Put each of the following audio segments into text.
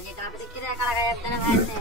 आज एक आप किरा करा गया एक दिन खाते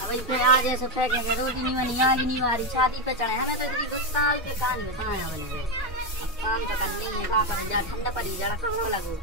अब इस पे आज ऐसे फेंकेंगे रोटी नहीं बनी आग नहीं मारी शादी पे चढ़े। हमें तो इतनी कुछ साल के कहानी बताया बने अब काम तो करनी है का पर जा ठंडा पड़ी जरा कब लगो।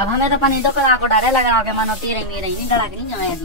अब हमें तो पानी दोकरा को डरे लग रहा हो के मानो तेरे मेरे ही के नहीं जाए।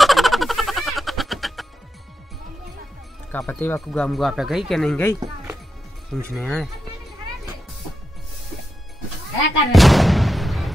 का पते वा कुगा मुगा पे गई कि नहीं गई? पूछने आए। क्या कर रहे हो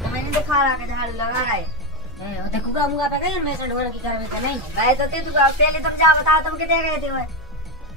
तो मैंने दिखा रहा कि झाड़ू लगा रहा है देखूँगा मुंगा पे गए मैं ढोल की करवे के नहीं मैं तो पहले तुम जा बताओ तुम कितने गए थे वो।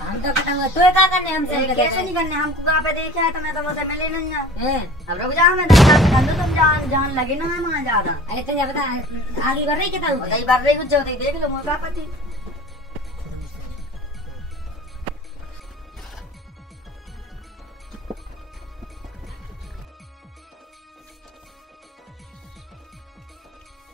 हम तो तू क्या करने हमसे कैसे नहीं करने हमको वहाँ पे देखे है तो वो मिले नहीं जा अब रुक जाओ मैं दस साल से तुम जान जान लगे ना मैं वहाँ ज़्यादा अरे तुझे बता आगे बढ़ रही कितना बताइए बढ़ रही कुछ होती देख लो मौका पति।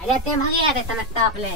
अरे ते भागे आते तनकता अपने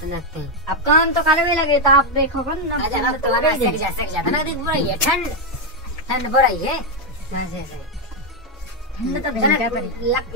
तनकते अब काम तो करवे लगे तो आप देखो कौन ना? आजा अब तो लगा सक जा सक जा तनक देख बुराई है ठंड। ठंड बुराई है ऐसे ऐसे ठंड तो लक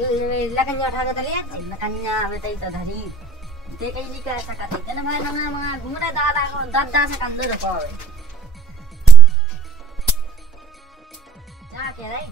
लकन उठा के तले अब कन्या अबे तई तो धरी। ते कहीं नहीं कह सकते। तेन भाई ना मैं घूम रहे दादा को दादा से कंदो रखो अबे। क्या कह रही।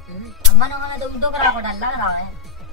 अब मनो तो उदो करा को डर लग रहा है।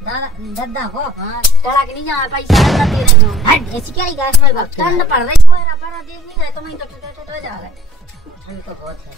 दादा को हाँ। के नहीं जा पैसा ना दे रही हूँ हट ऐसी क्या ही गाछ में बात ठंड पड़ रही है मेरा पर देख नहीं रहे तुम ही तो ठट हो जा रहे ठंड तो बहुत है।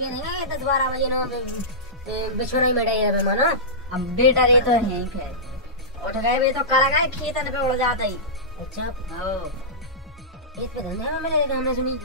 ये नहीं है दस बारह बजे ना बिछोना ही बैठा है मानो। अब बेटा रे तो यहीं पे। उठ गए वे तो कर गए खेतन पे उड़ जाते ही। अच्छा ओ खेत पे धंधे में मिले हमने सुनी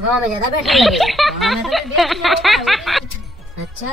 गाँव में ज़्यादा बैठे लगे। हाँ मैं तो हूँ। अच्छा।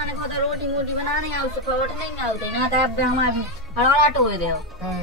खाने को तो रोटी मोटी बनाने सुबह उठने नहीं आउते ना तो अब हमारे हड़बड़ा टोए दे हाँ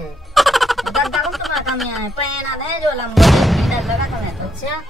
दादा को तुम्हारा कमी है पैना दे जो लंबा लगा तो अच्छा?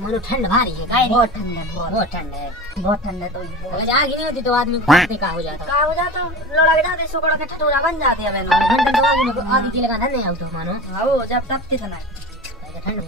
मानो ठंड भारी है गाय बहुत ठंड है बहुत। ठंड है। बहुत ठंड है तो अगर आग नहीं होती तो आदमी को हो जाता। का हो जाता? लड़क जाते सुकड़ के ठठोरा बन जाती है घंटे तो आग में आग की आउ तो मानो आओ जब तब कितना? ठंड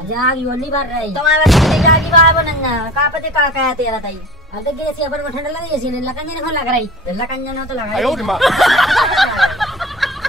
जाग योली बार रही। तुम्हारे बच्चे तो जागी बार बनना का पते का कहा तेरा ताई? अब तक गेसी अपन ठंड लग गई सीने लकंजन को लग रही। तो लकंजन हो तो, तो लग रही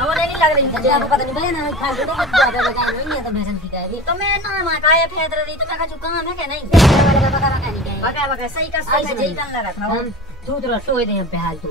अब नहीं लग रही। तुझे आपको पता नहीं भाई ना खा के तो ज़्यादा लगा नहीं है तो भैंसन की गाय तो मैं ना माँ का ये फेद रही तो मैं का चुका मैं कह नहीं बका बका नहीं? बका बका सही का सही जई कर लगा था तू तो सोए दे बेहाल तू।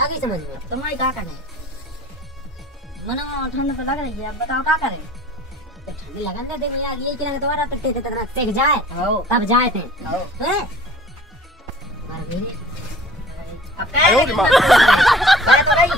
आगे समझ में। तो मैं का करना मनो ठंड तो लग रही है अब बताओ का करें? तो लगन दे देंगे यार ये किना दोबारा पिटते थे तो तब सेक जाए। तब जाए थे। मार भी नहीं अरे तो नहीं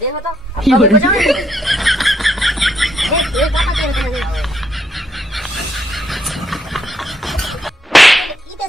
देखो तो। अब बचाओ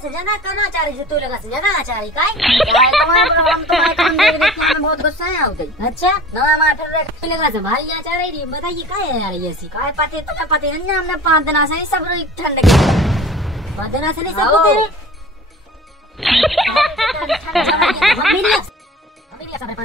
से ज़्यादा कमाचारी जो तू लगा से ज़्यादा आचारी काय बहुत गुस्सा आया हो अच्छा ना हमारा फिर लगा से भारी आचारी रही बताइए काय है यार ये सी काय पते तो पते नहीं हमने पाँच दिन से सब रोई ठंड के पाँच दिन से नहीं सब तेरे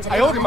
Ayo di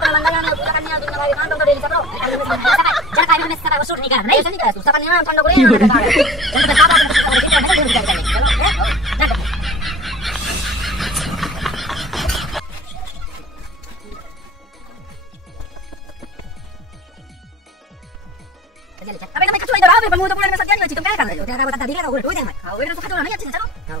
मैं कचुआ इधर आ मैं मुँह तो पूरा में सब जानी अच्छी तुम क्या कर रहे हो क्या बता धीरे का उल्ट हो जाएगा हाँ वे तो कचुआ नहीं अच्छी से चलो चल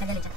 चल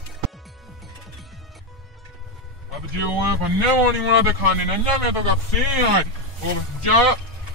अब जे वो भन्ने वाणी वणा ते खाने नन्या में तो गप से है और जा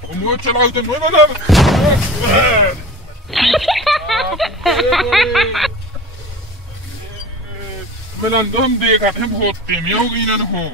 वो मो चलाऊ तो नोय बना मैं दम देखा थे बहुत टेम हो गई ना हो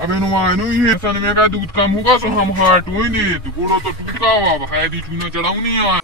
अब इन वानु ये सन में का दूध कम होगा सो हम हाट हुई दे तो गुड़ो तो टूका हुआ बखाए दी चूना चढ़ाऊ नहीं आ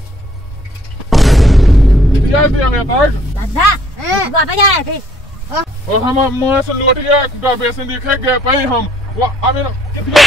या दे हमें ताक दादा तू आप जाए थे। और हम माँ से लौट गया का बेसन देखे गए भाई हम। वो अबे ना कितने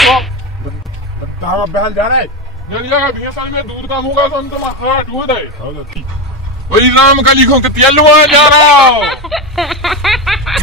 तो दावा बहल जा रहा? है जल जा बीस साल में दूध का मुगा तो तुम हाट हो दे। वही राम का लिखो कि तेलुआ जा रहा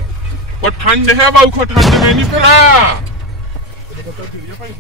वो ठंड है बाबू को ठंड में नहीं फिरा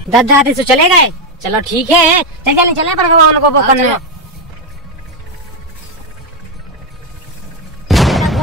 दादा आते तो चले गए? चलो ठीक है। चल चले चले पर भगवान को वो करने। वो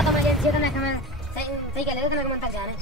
तो करना है सही सही कह रहे हो जा रहे हैं।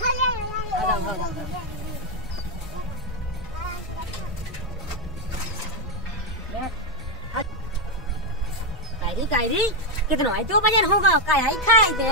जाओ जाओ जाओ जाओ कायरी कायरी कितना आई तो बजन होगा काय आई खाए थे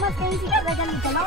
मत कहीं सी कर जल्दी चलो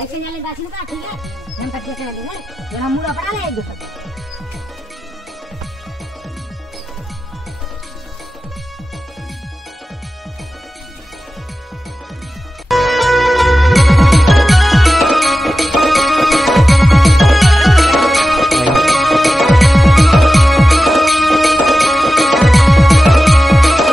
ऐसे नाले बासी का ठीक है हम तक कैसे लगे हैं ये हम मुड़ा पड़ा ले एक कट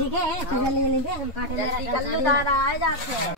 ठीक है खजा ले लेंगे हम काट ले कर लो दादा आ जाते हैं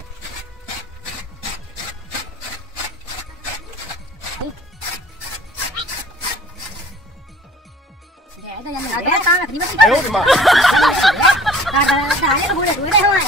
अरे काम रखनी मत अरे ओ माँ काट रहा है सारे घोड़े घोड़े हमारे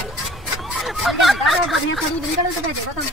अरे दादा बढ़िया खरीद निकल तो भेजो तुम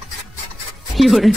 योरे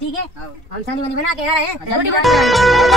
ठीक है हम सानी बनी बना के आ रहे हैं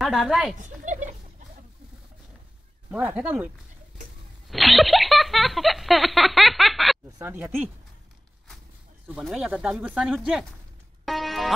डाल रहा है? मोरा फेंका मुई शादी हती तू बन गई या गद्दा भी गुस्सा नहीं हो जाए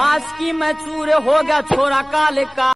आज की मैं चूर हो गया छोरा काले का।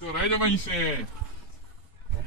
तो रह जा वहीं से।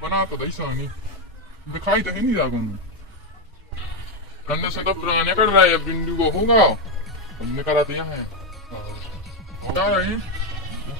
बना तो दई सानी दिखाई तो नहीं जागो कंधे से तो पुराने कर रहा है बिंदु को होगा। हमने करा दिया है। बता रही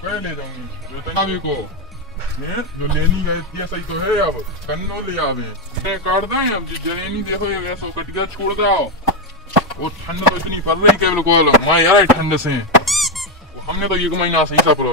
कह ले जाऊँगी। को। जो लेनी गए दिया सही तो है अब। कन्नो ले आवे। मैं काट दें अब जो जरेनी देखो ये वैसो कट गया छोड़ दो। वो ठंड तो इतनी पड़ रही केवल को मैं यार, ठंड से। हमने तो एक महीना से ही सब लो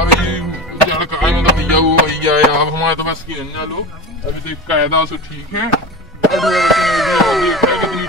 अब ये जड़ का आने का भैया, वो भैया है अब हमारे तो बस की अन्ना लोग। अभी तो कायदा से ठीक है।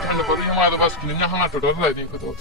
ठंड पड़ रही हमारे तो बस की नन्ना हमारा टुटल रहा है देखो तो।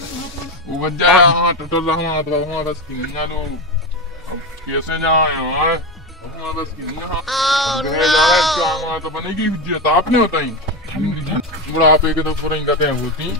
वो बच्चा है हमारा टुटल रहा हमारा तो हमारे बस की नन्ना लोग। आपने बताई बुढ़ापे के तो पूरा होती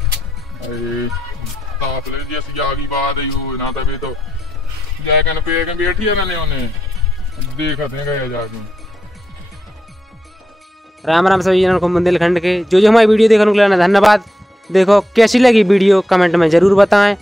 राम राम सभी को बुंदेलखंड के। जो जो हमारी वीडियो देखने के लिए धन्यवाद। देखो, कैसी लगी वीडियो, कमेंट में ज़रूर बताएँ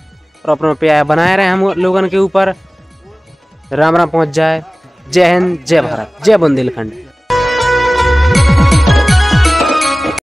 और अपना प्यार बनाए रहे हम लोगन के ऊपर। राम राम पहुँच जाए। जय हिंद जय भारत। जय बुंदेलखंड।